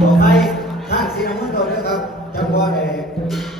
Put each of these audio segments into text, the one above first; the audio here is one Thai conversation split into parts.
ต่อไปท่างสีน้ำมันต์ตัวนี้ครับจังหวะแดง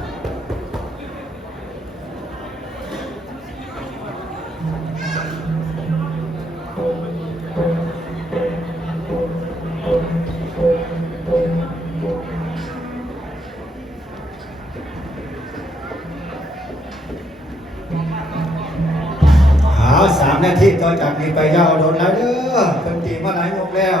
ามนาจากนี้ไปยาวโดนแล้วเด้อเพิ่นตีมาหลายงกแล้ว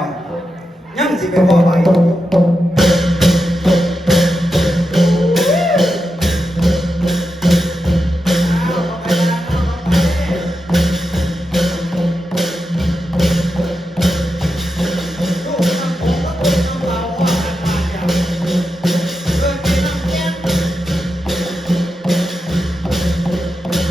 ยังสิไปพอไป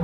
ร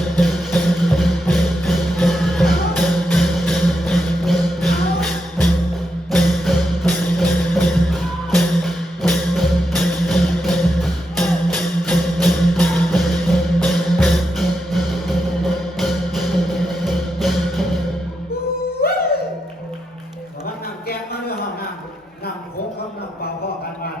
น้ำโค้งครับน้ำเป่าพ่อกันบ้าน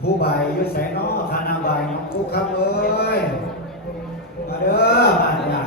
ผู้ใบอยุใส่น้อคานาใบน้องกุ๊กครับเอ้ย มาเด้อบ้านเนี่ย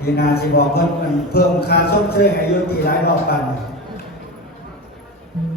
ดีนาสิบอกเพิ่มเพิ่มคาส้มเชยให้อยุตีหลายรอบกัน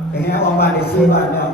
ไปแห่ออกบ้าได้ซื้อบ้านแล้ว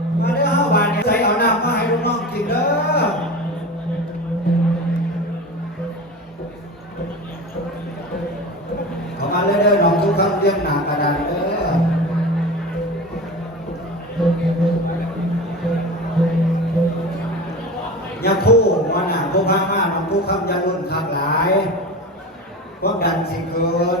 พวกดันสิเกิน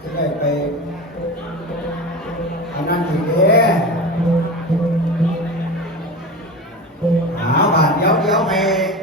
จะได้ไปอันนั้นอีกเด้หาบาทเอาไป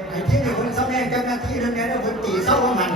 ไอ้ที่นี่คนสำแดงเจ้าหน้าที่เรื่นี้เนี่ยคนตีเศร้าของมัน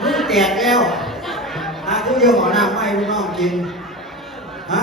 มือแตกแล้วอาทุกเยอะหมอน้ำไม่ลูกน้องกินฮะ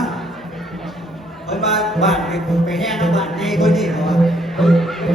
เพิ่นบ้านไปคุณไปแห้งนะบ้านนี่คนนี้เหรอ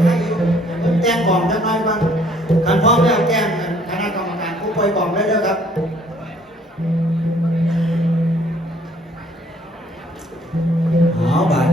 ให้อยู่ ผมแจ้งบอกจังหน่อยบ้างการพร้อมแล้วแจ้งกันคณะกรรมการผู้ป่วยบอกได้เลยครับ เอาบัตร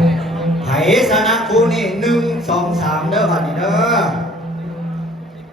ไผสนะครูนี่หนึ่งสองสามเด้อบัตรนี่เด้อ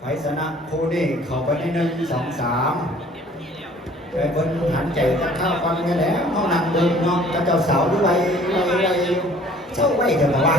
ไผสนะครูนี่เข้าไปในหนึ่งสองสามไปเพิ่นหันใจจะเข้าฟังกันแล้วเขานั่งเดินเนาะกับเจ้าสาวด้วยไว้ไว้ไว้เจ้าไว้เดี๋ยวมาว่า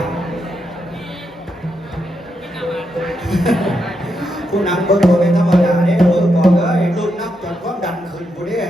ผู้นำเบิ่งบ่เป็นธรรมดาเด้อมือก่อนเลยรุ่นนับจนความดันขึ้นผู้เด้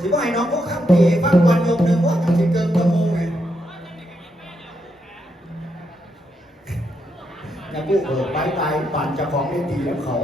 สิบ่ให้น้องพวกข้ามตีฟังก่อนยกหนึ่งว่าจังสิเกินกระมูไงอย่าพูดเออไปไปปั่นจะของได้ตีแล้วเขา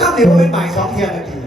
ข้ามนี่ว่าเป็นบ่ายสองเทียนนาที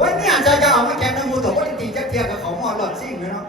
วันนี้อาจจะจะเอามาแกงน้ำมูแต่ว่าตีจักเทียกับเขาหมอหลอดซิ่งเลยเนาะ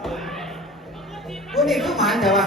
วันนี้คือหมานแต่ว่า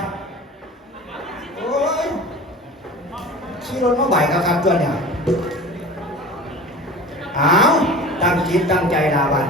โอ้ยขี่รถมาบ่ายกับครับตัวเนี่ยอ้าวตั้งจิตตั้งใจลาวัน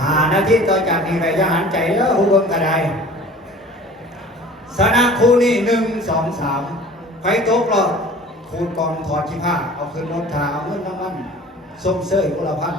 หาหน้าที่ต่อจากนี้ไปจะหันใจแล้วหูเบิ้งกระไดสนะครูนี่หนึ่งสองสามไฟโต๊ะรอ คูณกองถอดขี้ผ้าเอาคืนน้องชาเอาเงินน้ำมันส้มเสยกุละพัน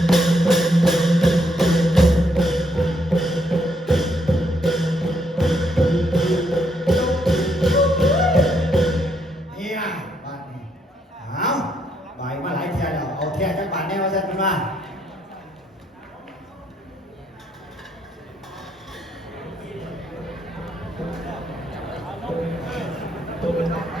little bit.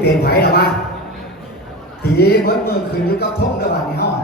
เปลี่ยนไผหรอวะทีเบิดมือคืนอยู่กับทงระหว่างนี้ห้อง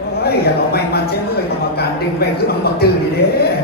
โอ้ยอย่าเอาไม่มาเช่นเลยกรรมการดึงไปขึ้นมาบักตื่นดิเด้